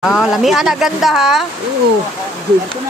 Oh, lamian na ganda ha. Oo. Ito na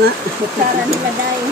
nga. Kutsara nila dahil.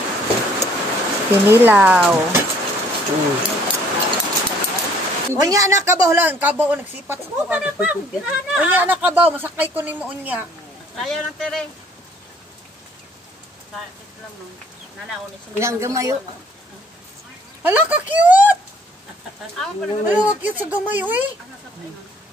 Kinilaw. Oo. Unya anak kabaw lang, kabaw o nagsipat sa Buka na pa. Unya anak kabaw, masakay ko nimo unya. Ayaw ng tere. Bakit lang no? Nanaon ni. Ilang gamayo. Hala ka cute. Ang pa Hala cute sa gamay uy.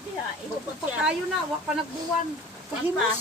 Diya, ibo po siya. Kayo na, wak pa nagbuwan. Pahimos.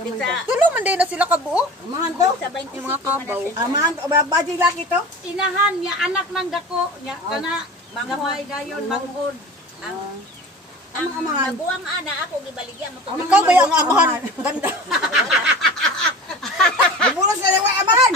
Pizza. Tulo man din na sila kabuo. Amahan to. Sa 20 Yung mga kabaw. Amahan to. Babaji laki to. Inahan niya, anak ng dako. Niya, kana, gamay dayon, manghod. Ang Ang amahan. nabuang ana ako gibaligyan mo to. Ikaw ba yung amahan? Ganda. Buburas na yung amahan.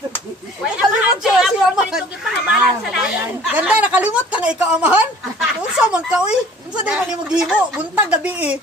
Kalimot amahan siya, amahan. Ganda, nakalimot ka nga ikaw amahan. Unsa man ka uy? Nimo gihimo? Buntag gabi eh.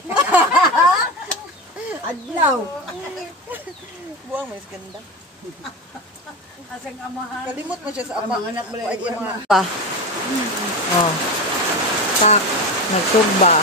Adlaw. Buang mas ganda. Asang amahan. Kalimot mo siya sa ama. Ang anak mo lang Ay, yung mga pa. Oh. Tak, nagsugba.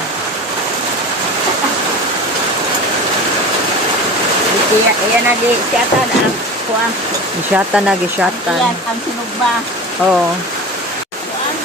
Iya, iya na di siyatan ang kuang. Gisyatan na, gisyatan. Iyan ang sinugba. Oo.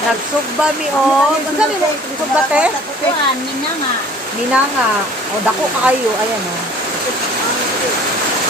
Nagsugba mi. Unsa ni mo sugba te? Kuan, nina nga. Ninanga. Oh, dako kaayo, ayan oh.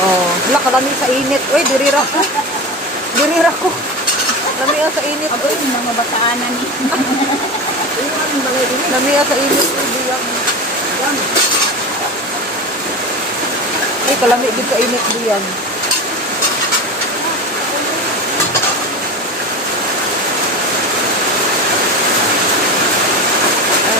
Oh, wala kalami sa init. Uy, dirira ko. Dirira ko. Lami sa init. Ako yung mga bataan na ni. Lami sa init. Uy, diyang. Ay, kalami din sa init diyan.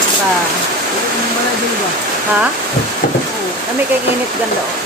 Sugba. Ha? Kami kay init ganda oh.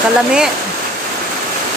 Kalami.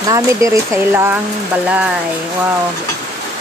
Nami diri sa ilang balay. Wow.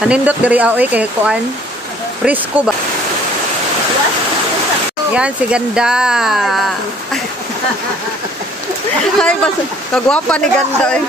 Kanindot diri aoy kay kuan. Frisco ba? Yan si ganda. Ay, bas kagwapa ni ganda eh.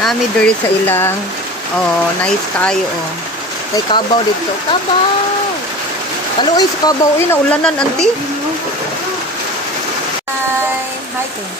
Nami diri sa ilang. Oh, nice kayo oh. Kay kabaw dito. Kabaw. Kaluoy sa kabaw ina ulanan anti. Hi. Hi. King.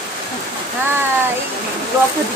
Hi. Gwapo di.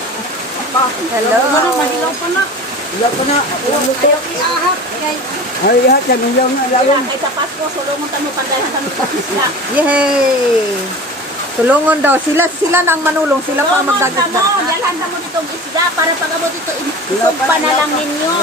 Hello. Mahilaw pa na. Ilaw ko na. Ayaw iahap. Ay, lahat yan. Kaya na. kay sa Pasko, sulungon tamo pandayan isla. Yay! Tulungon daw. Sila sila na ang manulong. Sila pa ang magdagat tamo, dalhan tamo dito ang isda para pag abot dito, isugpa na lang ninyo.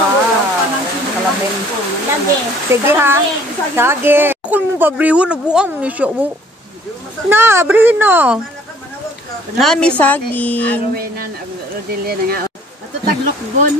Kalamin. Lagi. Sige ha. Sige. Ako mo pabriho na buang ni siya mo. Na, abrihin na. Nami saging. Arwenan, Rodelia na nga. Ato taglokbon.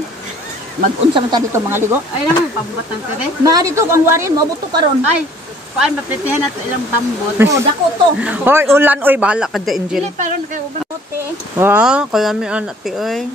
Mag-unsa man ta dito mga ligo? Ay naman, pambot ng tere. Na dito ang warin mo buto karon. Ay, paan mapitihan nato ilang pambot. Oh, dako to. Hoy, ulan. Oy, bahala ka dyan, Dili, Jill. pero kay uban. Bote. Wow, kalami anak ti, oy.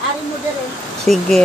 Ari mo dire. Sige.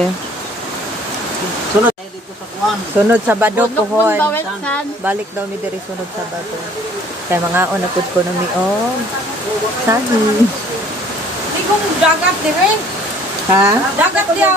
Sunod Sabado Lukbon pohon. bawal san. Balik daw mi diri sunod Sabado. Kaya mga onapod ko na mi oh. Sahi. Di kong dagat dire. Ha? Dagat diya.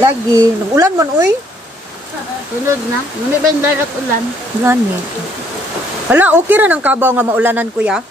Lagi. Nag-ulan man, uy. Sunod na. Muni ba yung dagat ulan? Gani. Hala, okay ra ng kabaw nga maulanan, kuya?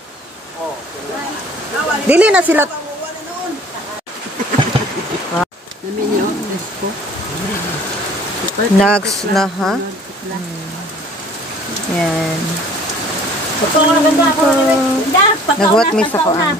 Dili na sila. Nags na, ha? Hmm. Yan. Nagwat mi sa kuan.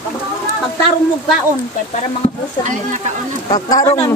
Pagtarong mo kaon kay para mga nakauna. Pagkarong mo.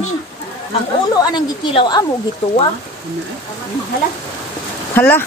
Ang ulo anang gikilaw amo gituwa. Hala, Hala.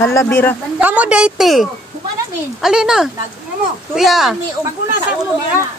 Hala, bira. Kamo date. Humana min. Alina. Kuya. Paguna sa ulo ana.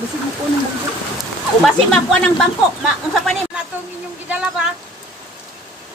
Bisig mo kuno mo. O basi makuha ng bangko. Ma, ang sa panin. Natong inyong gidala ba?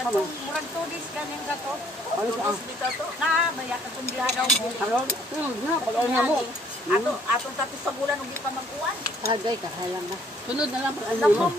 Atong murag tudis ganing gato. Tudis dito to. Na, maya katong bihadaw mo. Ato, atong tatis sa bulan ug pa magkuhan. Agay ka, halang na. Sunod na lang. Lamom.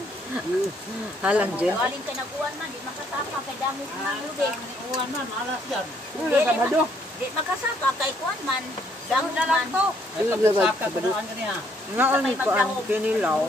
Halang, Jen. Aling ka nakuhan man, di makasaka kay damo ng lubig. Uwan man, alas yan. Di, di, ma- di makasaka kay kuan man. Damo na lang to. Ay, pag-saka ka ba ang ganyan? Naon ko ang kinilaw.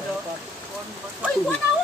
Uy, kuan na, oh,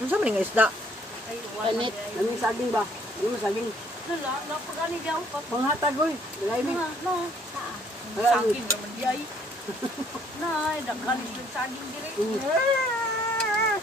maso naman yung isda. Kanit. Ano saging ba? Ano saging? Wala, napagani daw pa. Panghatag oy. Dali mi. No, no. Saging naman di ay. Nay, nakalis ng saging dire.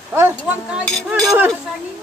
Ah! Buwang kayo yung saging.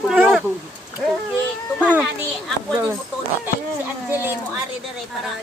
Sige, tumana ni ang pwede mo to ni kay si Angeli mo ari dire para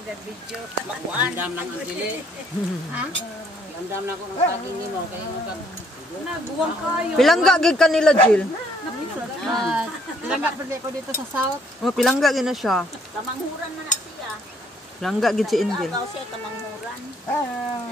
makuan. Dam lang ang dili. Ha? Dam na ko ng saging nimo kay mo kan. Na, buwang kayo. Pilangga gid kanila Jill. Langga pa ko dito sa south. Oh, pilangga gid na siya. Kamanghuran na na siya. Pilangga gid si. Agaw siya kamanghuran.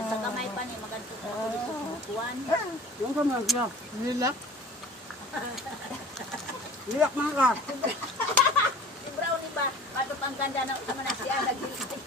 Sa kamay pa ni magadto ko dito sa kuan. Yung ka man siya. Nila. Liyak man ka. Si Brownie ba? Paano pang ganda na sama na siya nag-lipstick.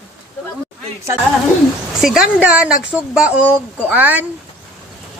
Si Ganda nagsugba og kuan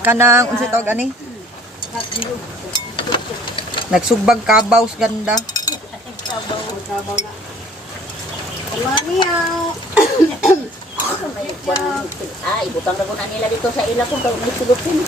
kanang unsa tawag ani? Nagsugbag kabaw si Ganda. Ay, butang na na nila dito sa ila ko daw may silupin.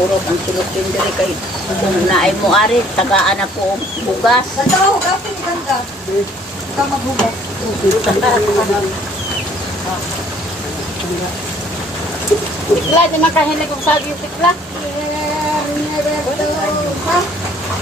Purot ang silupin diri kay kung naay mo ari tagaan ako bugas. Ganda gapi ni Ganda. Ikaw maghugas. Tikla, di makahilig kong saging tikla.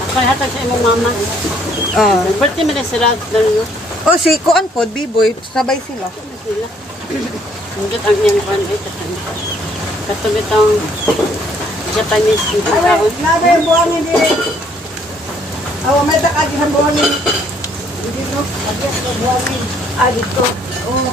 Kaya hatag sa imong mama. Ah. Pwede mo na sila. Oh, si kuan pod B-boy, sabay sila. Hinggat ang iyang kwan ay. Katong itong Japanese yung kaon. Nabe yung buhangin dili. Awa, may takagi ang buhangin. Hindi no, pagyas sa buhangin. Ah, dito. Oo.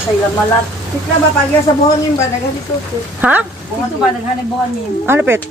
Kaya malat. Tikla ba pagyas sa buhangin ba? Naghan dito. Ha? Dito ba naghan ang buhangin? Ano pet?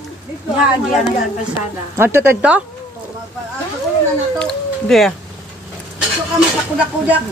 Nga, agi ang naghan pasada. Ato to? Sa kulo na nato. Di. Dito kami sa kudak-kudak.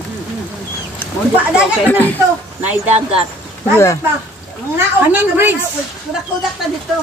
Ba, dagat na dito. Naay dagat. Dagat ba? Naog Hanging bridge. Kudak-kudak na dito.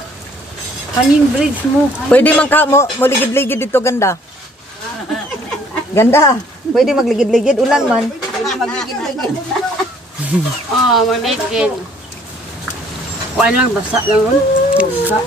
Hanging bridge mo. Pwede man ka mo, mo ligid-ligid dito Ganda. Ganda. Pwede magligid-ligid ulan man. Oh, magiging. Kuan lang, basa lang. Basa.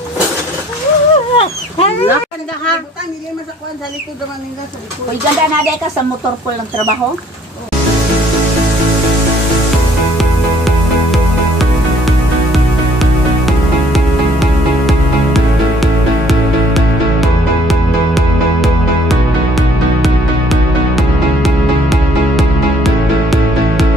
Ganda ha. Butang, hindi man sa kuwan sa likod naman nila. Uy, ganda na day ka sa motor pool ng trabaho.